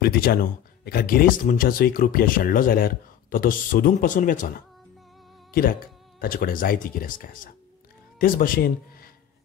प्रितीच्यानो एका गिरेस्त मनशाचो एक रुपया शेणलो जाल्यार तो तो सोदूंकपासून वेचना कित्याक? ताचे कडेन जायती गिरेस्तकाय आसा? तेच भाशेन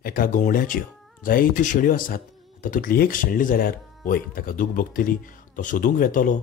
एका गोवळ्याच्यो जायत्यो शेळयो आसात तातूंतली एक शेणली जाल्यार वय ताका दूख भोगतली तो सोदूंक वेतलो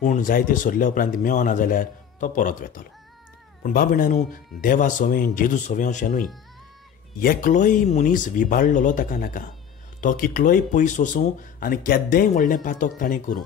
पूण जायते सोदल्या उपरांत मेवना जाल्यार तो परत वेतलो. पूण बाबणानू देवा सोवें जेजू सोवें अशें न्हय एकलोय मनीस विबाळलेलो ताका नाका. तो कितलोय पयस वचूं आनी केद्देय व्हडलें पातोक ताणें करूं.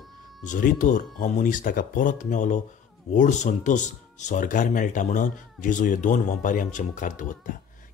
जरी तर हो मनीस ताका परत मेवलो व्हड संतोश स्वर्गार मेळटा म्हणून जेजू ह्यो दोन वंपारी आमच्या मुखार दवरता.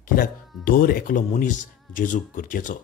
कित्याक दर एकलो मनीस जेजूक गरजेचो.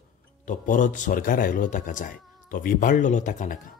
तो परत स्वर्गार आयलो ताका जाय. तो विबाळलेलो ताका नाका.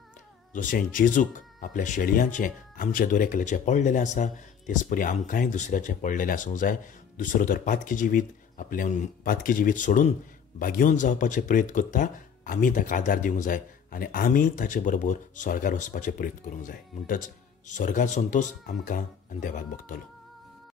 जशें जेजूक आपल्या शेळयांचें आमचे दर एकल्याचें पडलेलें आसा तेच परी आमकांय दुसऱ्याचें पडलेलें आसूंक जाय. दुसरो तर पातकी जिवीत आपलें पातकी जिवीत सोडून भाग्योन जावपाचें प्रयत्न करता आमी ताका आदार दिवंक जाय आनी आमी ताचे बरोबर स्वर्गार वचपाचें प्रयत्न करूंक जाय. म्हणटच स्वर्गार संतोश आमकां आनी देवाक भोगतलो.